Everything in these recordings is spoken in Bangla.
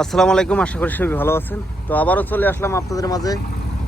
আসসালামু আলাইকুম, আশা করি সবাই ভালো আছেন। তো আবারও চলে আসলাম আপনাদের মাঝে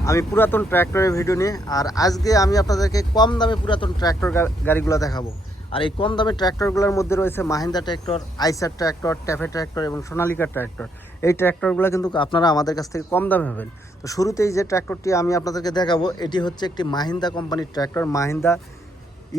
আমি পুরাতন ট্র্যাক্টরের ভিডিও নিয়ে। আর আজকে আমি আপনাদেরকে কম দামে পুরাতন ট্র্যাক্টর গাড়িগুলো দেখাবো। আর এই কম দামে ট্র্যাক্টরগুলোর মধ্যে রয়েছে Mahindra tractor, Eicher tractor, TAFE tractor এবং সোনালিকা ট্র্যাক্টর। এই ট্র্যাক্টরগুলো কিন্তু আপনারা আমাদের কাছ থেকে কম দামে পাবেন। তো শুরুতেই যে ট্র্যাক্টরটি আমি আপনাদেরকে দেখাবো, এটি হচ্ছে একটি মাহিন্দা কোম্পানির tractor Mahindra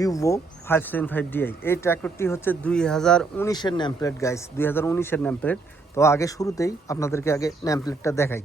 Yuvo five seven five D I এই ট্র্যাক্টরটি হচ্ছে দুই হাজার উনিশের ন্যাম প্লেট গাইস দুই হাজার উনিশের ন্যাম প্লেট তো আগে শুরুতেই আপনাদেরকে আগে ন্যাম প্লেটটা দেখাই।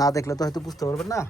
না দেখলে তো হয়তো বুঝতে পারবেন না।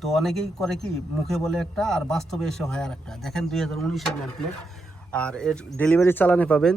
তো অনেকেই করে কি, মুখে বলে একটা আর বাস্তবে এসে হয় আর একটা দেখেন দুই হাজার উনিশের ন্যাম প্লেট আর এর ডেলিভারি চালানে পাবেন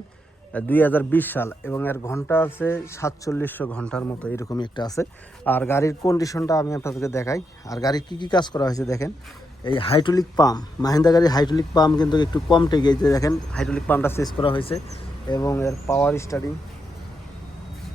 দুই হাজার বিশ সাল এবং এর ঘণ্টা আছে সাতচল্লিশশো ঘণ্টার মতো, এরকমই একটা আছে। আর গাড়ির কন্ডিশনটা আমি আপনাদেরকে দেখাই। আর গাড়ির কী কী কাজ করা হয়েছে দেখেন। এই হাইড্রোলিক পাম্প মাহিন্দা গাড়ির হাইড্রোলিক পাম্প কিন্তু একটু কম টেকে দেখেন হাইড্রোলিক পাম্পটা চেঞ্জ করা হয়েছে এবং এর পাওয়ার স্টারিং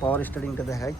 পাওয়ার স্টারিংটা দেখাই।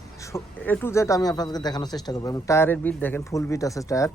এ টু জেড আমি আপনাদেরকে দেখানোর চেষ্টা করব। এবং টায়ারের বিট দেখেন ফুল বিট আছে টায়ার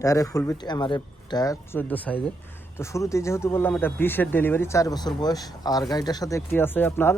টায়ারের ফুল বিট এমআরএফ টায়ার চোদ্দ সাইজের তো শুরুতেই যেহেতু বললাম, এটা বিশের ডেলিভারি চার বছর বয়স। আর গাড়িটার সাথে একটি আছে আপনার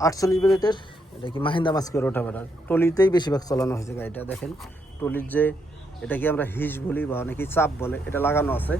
আটচল্লিশ বেলেটের। এটা কি মাহিন্দা মাস্কের রোটাভেটার টলিতেই বেশিরভাগ চালানো হয়েছে গাড়িটা, দেখেন। টলির যে এটা কি আমরা হিস বলি বা অনেকেই চাপ বলে, এটা লাগানো আছে।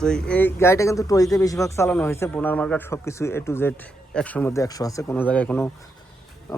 তো এই- গাড়িটা কিন্তু টলিতে বেশিরভাগ চালানো হয়েছে। বোনার মার্কাট সব কিছু এ টু জেড একশোর মধ্যে একশো আছে। কোনো জায়গায় কোনো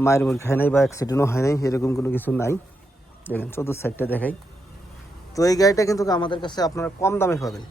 মায়ের মুখ খায় নাই বা অ্যাক্সিডেন্টও হয় নাই, এরকম কোনো কিছু নাই। দেখেন, চতুর্থ সাইডটা দেখাই। তো এই গাড়িটা কিন্তু আমাদের কাছে আপনারা কম দামে পাবেন।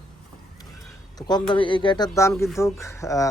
তো কম দামে এই গাড়িটার দাম কিন্তু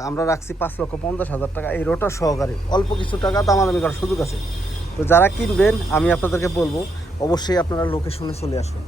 আমরা রাখছি পাঁচ লক্ষ পঞ্চাশ হাজার টাকা। এই রোটার সহকারে, অল্প কিছু টাকা দামাদামি করার সুযোগ আছে। তো যারা কিনবেন, আমি আপনাদেরকে বলব, অবশ্যই আপনারা লোকেশনে চলে আসবেন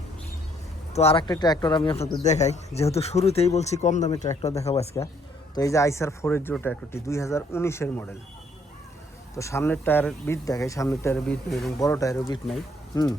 তো আর একটা ট্র্যাক্টর আমি আপনাদের দেখাই। যেহেতু শুরুতেই বলছি কম দামে ট্র্যাক্টর দেখাবো আজকে। তো এই যে আইসার ফোর এইট জিরো ট্র্যাক্টরটি দুই হাজার উনিশের মডেল তো সামনের টায়ার বিট দেখাই, সামনের টায়ারের বিট নেই এবং বড় টায়ারের বিট নেই, হুম?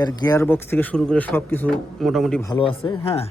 এর গিয়ার বক্স থেকে শুরু করে সব কিছু মোটামুটি ভালো আছে হ্যাঁ?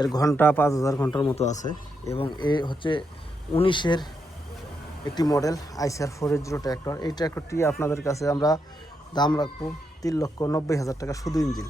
এর ঘণ্টা পাঁচ হাজার ঘণ্টার মতো আছে এবং এ হচ্ছে উনিশের একটি model I C R four zero tractor এই ট্র্যাক্টরটি আপনাদের কাছে আমরা দাম রাখব তিন লক্ষ নব্বই হাজার টাকা শুধু ইঞ্জিন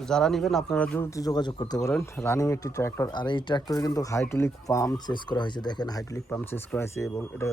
তো যারা নেবেন, আপনারা দ্রুত যোগাযোগ করতে পারেন। রানিং একটি ট্র্যাক্টর আর এই ট্র্যাক্টরে কিন্তু হাইড্রোলিক পাম্প চেঞ্জ করা হয়েছে। দেখেন হাইড্রোলিক পাম্প চেঞ্জ করা হয়েছে এবং এটা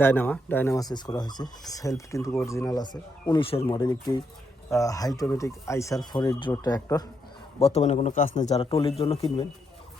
ডায়নামা ডায়নামা চেঞ্জ করা হয়েছে। সেলফ কিন্তু অরিজিনাল আছে। উনিশের মডেল একটি হাইটোমেটিক আইসার ফোর এইট ট্র্যাক্টর বর্তমানে কোনো কাজ নেই। যারা টলির জন্য কিনবেন,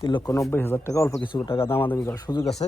তিন লক্ষ নব্বই হাজার টাকা, অল্প কিছু টাকা দামাদামি করার সুযোগ আছে।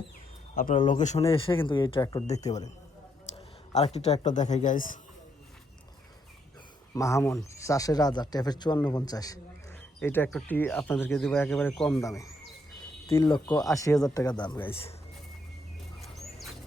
আপনারা লোকেশনে এসে কিন্তু এই ট্র্যাক্টর দেখতে পারেন। আরেকটি ট্র্যাক্টর দেখাই গাইস মাহামন, চাষের রাজা ট্যাফের চুয়ান্ন পঞ্চাশ এই ট্র্যাক্টরটি আপনাদেরকে দেবো একেবারে কম দামে। তিন লক্ষ আশি হাজার টাকা দাম গাইছে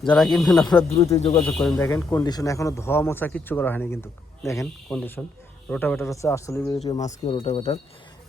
যারা কিনবেন, আপনারা দ্রুত যোগাযোগ করেন। দেখেন কন্ডিশন এখনও ধোয়া মোছা কিচ্ছু করা হয়নি কিন্তু। দেখেন কন্ডিশন রোটাভেটার হচ্ছে আটচল্লিশ মাস্কিও রোটাভেটার।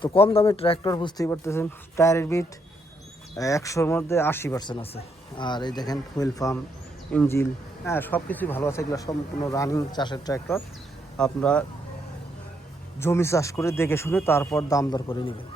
তো কম দামে ট্র্যাক্টর বুঝতেই পারতেছেন টায়ারের বিট একশোর মধ্যে আশি পার্সেন্ট আছে। আর এই দেখেন ফুয়েল পাম্প ইঞ্জিন হ্যাঁ সব কিছুই ভালো আছে। এগুলো সম্পূর্ণ রানিং চাষের ট্র্যাক্টর আপনারা জমি চাষ করে দেখে শুনে তারপর দাম দর করে নেবেন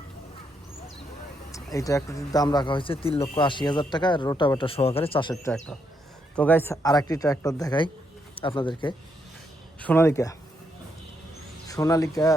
এই ট্র্যাক্টরটির দাম রাখা হয়েছে তিন লক্ষ আশি হাজার টাকা, আর রোটাভেটার সহকারে চাষের ট্র্যাক্টর তো গাইস আর একটি ট্র্যাক্টর দেখাই আপনাদেরকে। সোনালিকা। সোনালিকা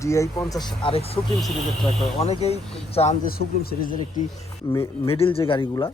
ডিআই পঞ্চাশ আরেক সুপ্রিম সিরিজের ট্র্যাক্টর অনেকেই চান যে সুপ্রিম সিরিজের একটি মিডিল যে গাড়িগুলা,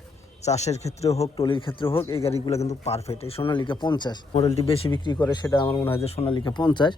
চাষের ক্ষেত্রে হোক, টলির ক্ষেত্রে হোক, এই গাড়িগুলো কিন্তু পারফেক্ট এই সোনালিকা পঞ্চাশ। মডেলটি বেশি বিক্রি করে, সেটা আমার মনে হয় যে সোনালিকা পঞ্চাশ।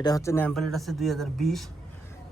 এটা হচ্ছে ন্যাম্পালেট আছে দুই হাজার বিশ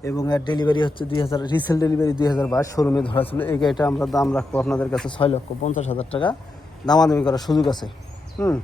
এবং এর ডেলিভারি হচ্ছে দুই হাজার রিসেল ডেলিভারি দুই হাজার বাইশ। শোরুমে ধরা ছিল। এই গাড়িটা আমরা দাম রাখব আপনাদের কাছে ছয় লক্ষ পঞ্চাশ হাজার টাকা। দামাদামি করার সুযোগ আছে। হুম।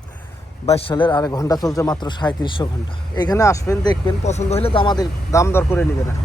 বাইশ সালের আর ঘণ্টা চলছে মাত্র সাঁত্রিশশো ঘণ্টা। এখানে আসবেন দেখবেন পছন্দ হলে দামাদের দাম দর করে নেবেন আর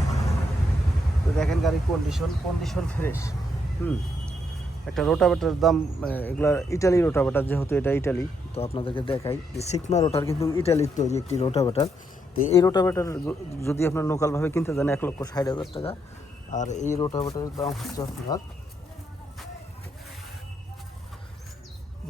তো দেখেন গাড়ির কন্ডিশন কন্ডিশন ফ্রেশ হুম। একটা রোটাভেটার দাম আহ, এগুলা ইটালি রোটাভেটার যেহেতু এটা ইটালি তো আপনাদেরকে দেখাই যে সিকমা রোটার কিন্তু ইটালির তৈরি একটি রোটাভেটার এই রোটাভেটার যদি আপনার লোকালভাবে কিনতে যান, এক লক্ষ ষাট হাজার টাকা। আর এই রোটাভেটারের দাম হচ্ছে আপনার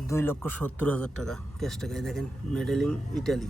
দুই লক্ষ সত্তর হাজার টাকা। ক্যাশ টাকায় দেখেন মেডেলিং ইটালি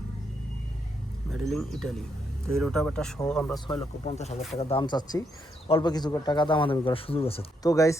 মেডেলিং ইটালি তো এই রোটাভেটার সহ আমরা ছয় লক্ষ পঞ্চাশ হাজার টাকা দাম চাচ্ছি। অল্প কিছু টাকা দামাদামি করার সুযোগ আছে। তো গাইস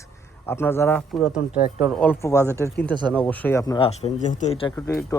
আপনারা যারা পুরাতন ট্র্যাক্টর অল্প বাজেটের কিনতে চান, অবশ্যই আপনারা আসবেন। যেহেতু এই ট্র্যাক্টরটি একটু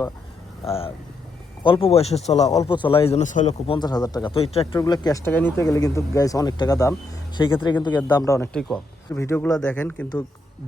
অল্প বয়সের চলা, অল্প চলা এই জন্য ছয় লক্ষ পঞ্চাশ হাজার টাকা। তো এই ট্র্যাক্টরগুলো ক্যাশ টাকা নিতে গেলে কিন্তু গ্যাস অনেক টাকা দাম। সেই ক্ষেত্রে কিন্তু এর দামটা অনেকটাই কম। ভিডিওগুলো দেখেন, কিন্তু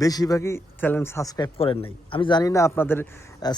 বেশিরভাগই চ্যানেল সাবস্ক্রাইব করেন নাই। আমি জানি না আপনাদের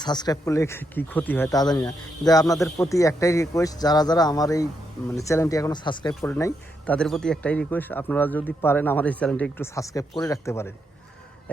সাবস্ক্রাইব করলে কি ক্ষতি হয়, তা জানি না। কিন্তু আপনাদের প্রতি একটাই রিকোয়েস্ট যারা যারা আমার এই মানে চ্যানেলটি এখনও সাবস্ক্রাইব করে নাই, তাদের প্রতি একটাই রিকোয়েস্ট আপনারা যদি পারেন আমার এই চ্যানেলটি একটু সাবস্ক্রাইব করে রাখতে পারেন।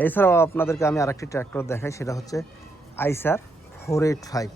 এছাড়াও আপনাদেরকে আমি আরেকটি ট্র্যাক্টর দেখাই, সেটা হচ্ছে আইসার ফোর এইট ফাইভ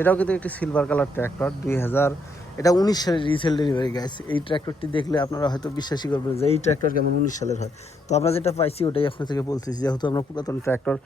এটাও কিন্তু একটি সিলভার কালার ট্র্যাক্টর দুই হাজার, এটা উনিশ সালের রিসেল ডেলিভারি গাইস এই ট্র্যাক্টরটি দেখলে আপনারা হয়তো বিশ্বাসই করবেন যে এই ট্র্যাক্টর কেমন উনিশ সালের হয়। তো আমরা যেটা পাইছি ওটাই আপনার থেকে বলতেছি, যেহেতু আমরা পুরাতন ট্র্যাক্টর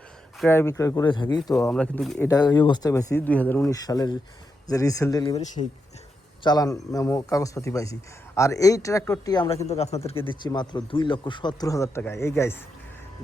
ক্রয় বিক্রয় করে থাকি, তো আমরা কিন্তু এটা এই অবস্থায় পাইছি, দুই হাজার উনিশ সালের যে রিসেল ডেলিভারি সেই চালান মেমো কাগজপাতি পাইছি। আর এই ট্র্যাক্টরটি আমরা কিন্তু আপনাদেরকে দিচ্ছি মাত্র দুই লক্ষ সত্তর হাজার টাকায়। এই গাইস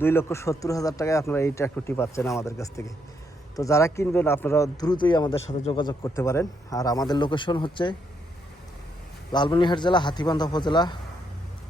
দুই লক্ষ সত্তর হাজার টাকায় আপনারা এই ট্র্যাক্টরটি পাচ্ছেন আমাদের কাছ থেকে। তো যারা কিনবেন, আপনারা দ্রুতই আমাদের সাথে যোগাযোগ করতে পারেন। আর আমাদের লোকেশন হচ্ছে লালমনিহাট জেলা, হাতিবান্ধা উপজেলা,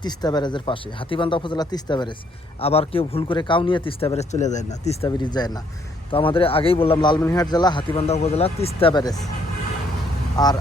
তিস্তা ব্যারেজের পাশে। হাতিবান্ধা উপজেলা, তিস্তা ব্যারেজ। আবার কেউ ভুল করে কাউ নিয়ে তিস্তা ব্যারেজ চলে যায় না, তিস্তা ব্রিজ যায় না। তো আমাদের আগেই বললাম, লালমনিরহাট জেলা, হাতিবান্ধা উপজেলা, তিস্তা ব্যারেজ। আর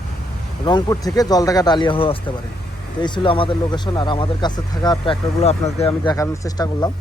রংপুর থেকে জলঢাকা ডালিয়া হয়ে আসতে পারে। তো এই ছিল আমাদের লোকেশন। আর আমাদের কাছে থাকা ট্র্যাক্টরগুলো আপনাদের আমি দেখানোর চেষ্টা করলাম।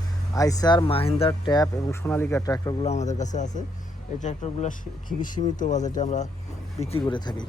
আইসার, মাহিন্দার, ট্যাপ এবং সোনালিকা ট্র্যাক্টরগুলো আমাদের কাছে আছে। এই ট্র্যাক্টরগুলো ঠিকই সীমিত বাজেটে আমরা বিক্রি করে থাকি।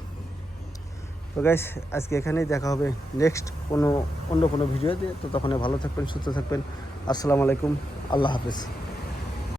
তো গাইস আজকে এখানেই দেখা হবে নেক্সট কোনো, অন্য কোনো ভিডিওতে। তো তখন ভালো থাকবেন, সুস্থ থাকবেন। আসসালামু আলাইকুম, আল্লাহ হাফেজ।